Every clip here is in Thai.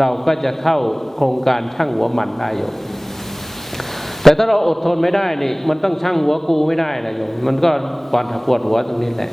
เราก็จะเข้าโครงการช่างหัวมันได้โยมแต่ถ้าเราอดทนไม่ได้นี่มันต้องช่างหัวกูไม่ได้นะโยมมันก็ปวดปวดหัวตรงนี้แหละ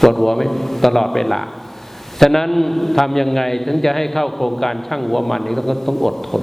ปวดหัวไม่ตลอดเวลาฉะนั้นทำยังไงถึงจะให้เข้าโครงการช่างหัวมันนี่ก็ต้องอดทน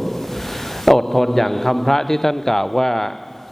อดทนอย่างคำพระที่ท่านกล่าวว่า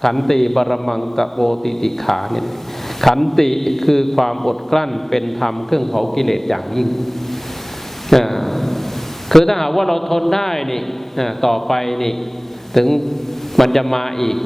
ขันติปรมังตะโปติติขาเนี่ยขันติคือความอดกลั้นเป็นธรรมเครื่องเผากิเลสอย่างยิ่งอ่า คือถ้าหากว่าเราทนได้นี่ต่อไปนี่ ถึงมันจะมาอีก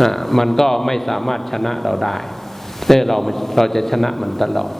อมันก็ไม่สามารถชนะเราได้แต่เราเราจะชนะมันตลอด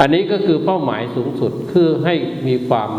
อันนี้ก็คือเป้าหมายสูงสุดคือให้มีความ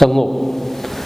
สงบ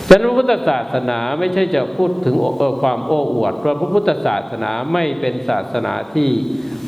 ฉะนั้นพระพุทธศาสนาไม่ใช่จะพูดถึงความโอ้อวดเพราะพระพุทธศาสนาไม่เป็นศาสนาที่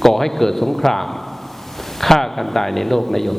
ก่อให้เกิดสงครามฆ่ากันตายในโลกนายม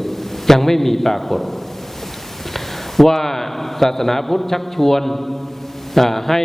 ยังไม่มีปรากฏ ว่าศาสนาพุทธชักชวนให้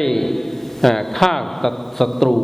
ฆ่าศัตรู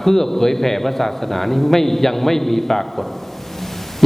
เพื่อเผยแผ่พระศาสนานี้ไม่ยังไม่มีปรากฏ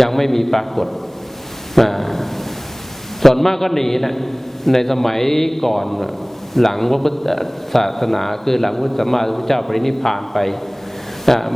ยังไม่มีปรากฏส่วนมากก็หนีนะในสมัยก่อนหลังพระพุทธศาสนาคือหลังพระสัมมาสัมพุทธเจ้าปรินิพพานไป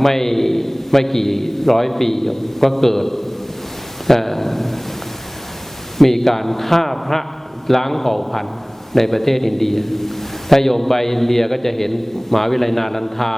ไม่ไม่กี่ร้อยปีก็เกิด มีการฆ่าพระล้างเผ่าพันธุ์ในประเทศอินเดีย ถ้าโยมไปอินเดียก็จะเห็นหมหาวิทยาลัยนาลันทา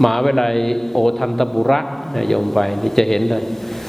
หมหาวิทยาลัยโอทันตบุระนะโยมไปนี่จะเห็นเลย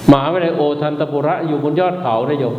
หมหาวิทยาลัยโอทันตบุระอยู่บนยอดเขานะโยม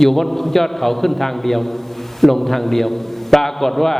อยู่บนยอดเขาขึ้นทางเดียว ลงทางเดียว ปรากฏว่า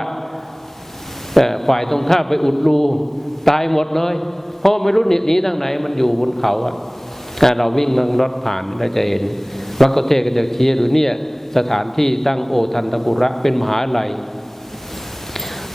ฝ่ายตรงข้ามไปอุดรูตายหมดเลย เพราะไม่รู้หนีหนีทางไหนมันอยู่บนเขาอะอะเราวิ่งนั่งรถผ่านเราจะเห็น วักเทศก็จะชี้ดูเนี่ยสถานที่ตั้งโอทันตบุระเป็นมหาลัย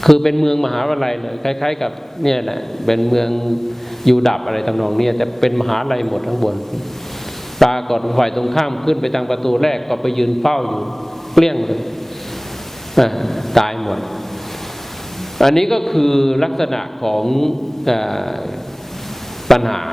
คือเป็นเมืองมหาวิทยาลัยเลยคล้าย ๆ กับเนี่ยแหละเป็นเมืองอยู่ดับอะไรทำนองเนี้ยแต่เป็นมหาลัยหมดทั้งบนปรากฏฝ่ายตรงข้ามขึ้นไปทางประตูแรกก็ไปยืนเฝ้าอยู่เกลี้ยงเลยตายหมด อันนี้ก็คือลักษณะของอปัญหา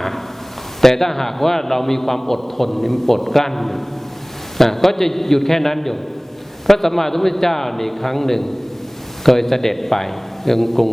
แต่ถ้าหากว่าเรามีความอดทนอดกลั้น ก็จะหยุดแค่นั้นอยู่ พระสัมมาสัมพุทธเจ้านี่ครั้งหนึ่ง เคยเสด็จไปยังกรุง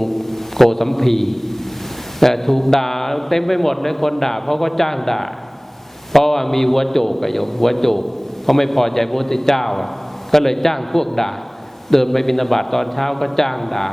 โกสัมพีแต่ถูกด่าเต็มไปหมดเลยคนด่าเพราะก็จ้างด่า เพราะว่ามีหัวโจกกับโยมหัวโจกเขาไม่พอใจพระพุทธเจ้าอะ ก็เลยจ้างพวกด่า เดินไปบิณฑบาตตอนเช้าก็จ้างด่า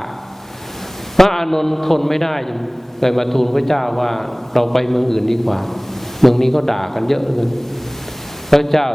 พระอานนท์ทนไม่ได้จึงเลยมาทูลพระเจ้าว่าเราไปเมืองอื่นดีกว่า เมืองนี้ก็ด่ากันเยอะเลย พระเจ้า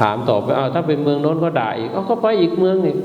ถามต่อไปเอาถ้าเป็นเมืองโน้นก็ด่าอีกเอาก็ไปอีกเมืองอีก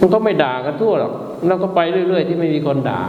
มันก็ไม่ด่ากันทั่วหรอกเราก็ไปเรื่อยๆ ที่ไม่มีคนด่า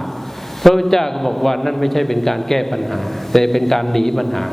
พระพุทธเจ้าก็บอกว่านั่นไม่ใช่เป็นการแก้ปัญหา แต่เป็นการหนีปัญหา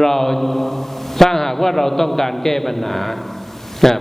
เราถ้าหากว่าเราต้องการแก้ปัญหา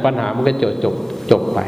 ปัญหามันก็จบจบจบไป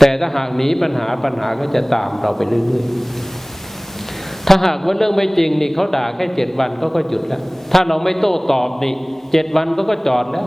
แต่ถ้าหากหนีปัญหาปัญหาก็จะตามเราไปเรื่อยๆ ถ้าหากว่าเรื่องไม่จริงนี่เขาด่าแค่เจ็ดวันเขาก็หยุดแล้ว ถ้าเราไม่โต้ตอบนี่เจ็ดวันเขาก็จอดแล้ว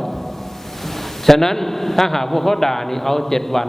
ฉะนั้นถ้าหากพวกเขาด่านี่เอาเจ็ดวัน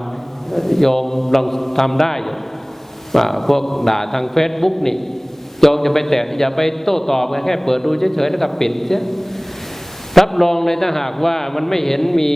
โยมลองทำได้อยู่ว่าพวกด่าทางเฟซบุ๊กนี่โยมจะไปแตะอย่าไปโต้ตอบแค่เปิดดูเฉยๆแล้วก็ปิดเสียรับรองเลยถ้าหากว่ามันไม่เห็นมี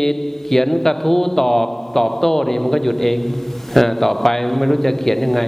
เขียนกระทู้ตอบตอบโต้นี่มันก็หยุดเอง ต่อไปไม่รู้จะเขียนยังไง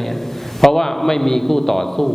เพราะว่าไม่มีคู่ต่อสู้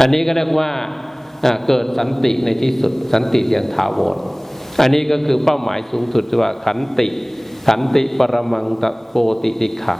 อันนี้ก็เรียกว่าเกิดสันติในที่สุดสันติอย่างถาวรอันนี้ก็คือเป้าหมายสูงสุดว่าขันติ ขันติปรมังตะโปติติขะ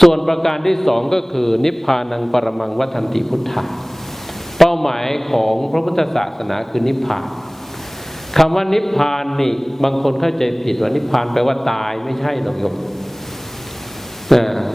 ส่วนประการที่สองก็คือ นิพพานังปรมังวัฏันติพุทธาเป้าหมายของพระพุทธศาสนาคือนิพพานคำว่านิพพานนี่บางคนเข้าใจผิดว่านิพพานแปลว่าตายไม่ใช่หรอกโยม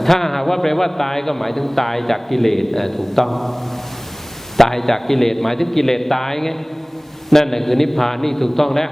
ถ้าหากว่าแปลว่าตายก็หมายถึงตายจากกิเลสถูกต้อง ตายจากกิเลสหมายถึงกิเลสตายไงนั่นแหละคือนิพพานนี่ถูกต้องแล้ว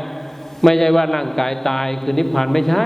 ไม่ใช่ว่าร่างกายตายคือนิพพานไม่ใช่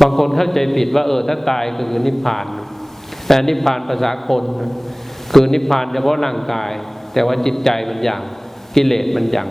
บางคนเข้าใจผิดว่าเออถ้าตายก็คือนิพพาน แต่นิพพานภาษาคน คือนิพพานเฉพาะร่างกาย แต่ว่าจิตใจมันยังกิเลสมันยัง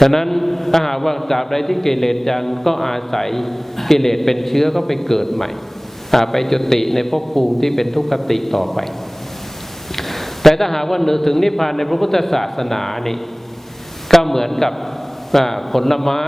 อ่าฉะนั้นถ้าหากว่าตราบใดที่กิเลสยังก็อาศัยกิเลสเป็นเชื้อก็ไปเกิดใหม่ไปจุติในภพภูมิที่เป็นทุกขติต่อไป แต่ถ้าหากว่าเนึกถึงนิพพานในพระพุทธศาสนานี่ ก็เหมือนกับผลไม้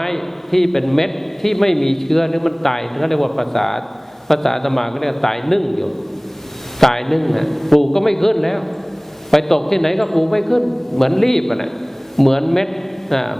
ที่เป็นเม็ดที่ไม่มีเชื้อหรือมันตายเขาเรียกว่าภาษาภาษาธรรมาก็เรียกตายนึ่งอยู่ ตายนึ่งนะปลูกก็ไม่ขึ้นแล้ว ไปตกที่ไหนก็ปลูกไม่ขึ้น เหมือนรีบอะนะเหมือนเม็ด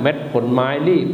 เม็ดผลไม้รีบ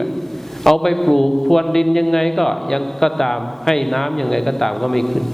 เอาไปปลูกพรวนดินยังไงก็ยังก็ตามให้น้ำยังไงก็ตามก็ไม่ขึ้น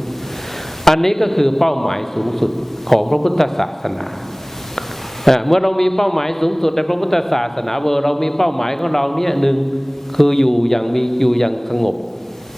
อันนี้ก็คือเป้าหมายสูงสุดของพระพุทธศาสนาเมื่อเรามีเป้าหมายสูงสุดในพระพุทธศาสนาเบอร์เรามีเป้าหมายของเราเนี่ยหนึ่งคืออยู่อย่างมีอยู่อย่างสงบ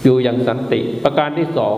อยู่อย่างสันติ ประการที่สอง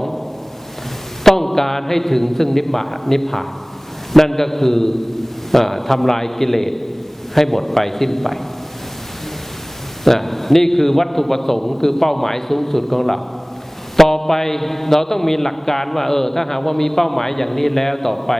ต้องการให้ถึงซึ่งนิพพานนิพพานนั่นก็คืออทำลายกิเลสให้หมดไปสิ้นไป นี่คือวัตถุประสงค์คือเป้าหมายสูงสุดของเรา ต่อไปเราต้องมีหลักการว่าเออ ถ้าหากว่ามีเป้าหมายอย่างนี้แล้วต่อไป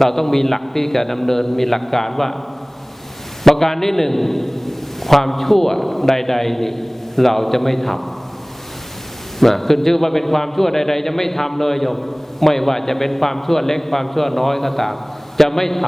เราต้องมีหลักที่จะดำเนินมีหลักการว่า ประการที่หนึ่งความชั่วใด ๆ นี่เราจะไม่ทำนะขึ้นชื่อว่าเป็นความชั่วใด ๆ จะไม่ทำเลยโยมไม่ว่าจะเป็นความชั่วเล็กความชั่วน้อยก็ตาม จะไม่ท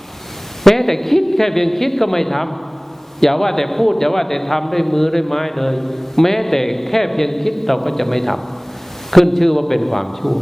ำแม้แต่คิดแค่เพียงคิดก็ไม่ทำ อย่าว่าแต่พูดอย่าว่าแต่ทำด้วยมือด้วยไม้เลย แม้แต่แค่เพียงคิดเราก็จะไม่ทำขึ้นชื่อว่าเป็นความชั่ว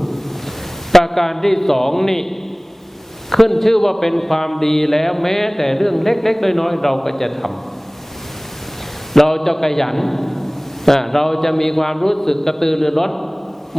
ประการที่สองนี่ ขึ้นชื่อว่าเป็นความดีแล้วแม้แต่เรื่องเล็กๆน้อยๆเราก็จะทำเราจะขยันเราจะมีความรู้สึกกระตือรือร้น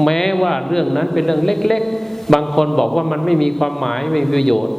แม้ว่าเรื่องนั้นเป็นเรื่องเล็ก ๆ บางคนบอกว่ามันไม่มีความหมายไม่มีประโยชน์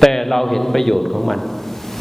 แต่เราเห็นประโยชน์ของมัน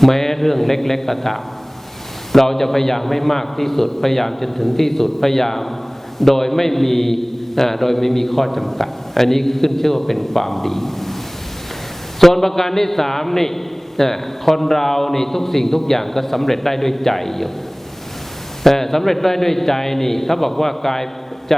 แม้เรื่องเล็ก ๆก็ตามเราจะพยายามไม่มากที่สุด พยายามจนถึงที่สุดพยายาม โดยไม่มีโดยไม่มีข้อจำกัด อันนี้ขึ้นชื่อว่าเป็นความดี ส่วนประการที่สามนี่คนเรานี่ทุกสิ่งทุกอย่างก็สำเร็จได้ด้วยใจอยู่สำเร็จได้ด้วยใจนี่เขาบอกว่ากายใจ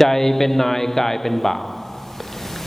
ใจเป็นนายกายเป็นบ่าว